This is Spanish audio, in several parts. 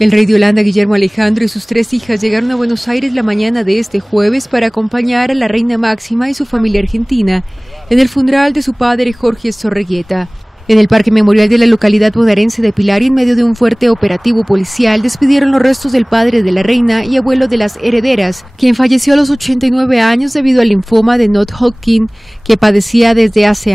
El rey de Holanda, Guillermo Alejandro, y sus tres hijas llegaron a Buenos Aires la mañana de este jueves para acompañar a la reina Máxima y su familia argentina en el funeral de su padre Jorge Sorreguieta. En el Parque Memorial de la localidad bonaerense de Pilar y en medio de un fuerte operativo policial despidieron los restos del padre de la reina y abuelo de las herederas, quien falleció a los 89 años debido al linfoma de Not Hodgkin que padecía desde hace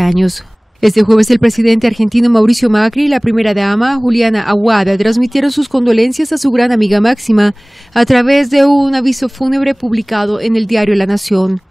años. Este jueves el presidente argentino Mauricio Macri y la primera dama Juliana Aguada transmitieron sus condolencias a su gran amiga Máxima a través de un aviso fúnebre publicado en el diario La Nación.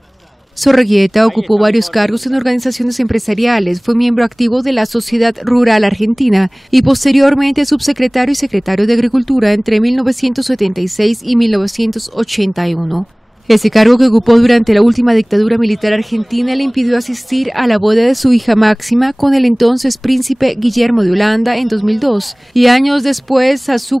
Sorreguieta ocupó varios cargos en organizaciones empresariales, fue miembro activo de la Sociedad Rural Argentina y posteriormente subsecretario y secretario de Agricultura entre 1976 y 1981. Ese cargo que ocupó durante la última dictadura militar argentina le impidió asistir a la boda de su hija máxima con el entonces príncipe Guillermo de Holanda en 2002 y años después a su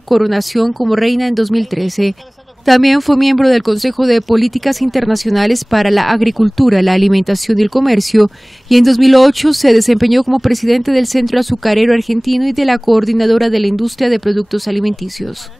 coronación como reina en 2013. También fue miembro del Consejo de Políticas Internacionales para la Agricultura, la Alimentación y el Comercio y en 2008 se desempeñó como presidente del Centro Azucarero Argentino y de la Coordinadora de la Industria de Productos Alimenticios.